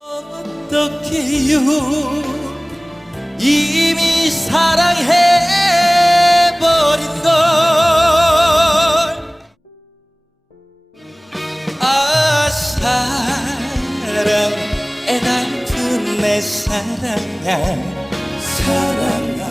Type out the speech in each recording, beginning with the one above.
어떡해요? 이미 사랑해버린 걸 사랑아 사랑아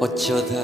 어쩌다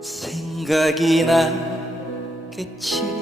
생각이 나겠지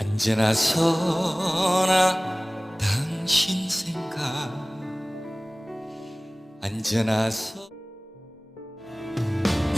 언제나서나 당신 생각. 언제나서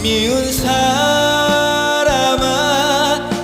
미운 사람아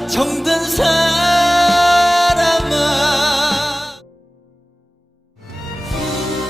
정든 사람아.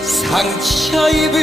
상처 입은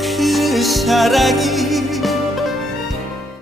그 사랑이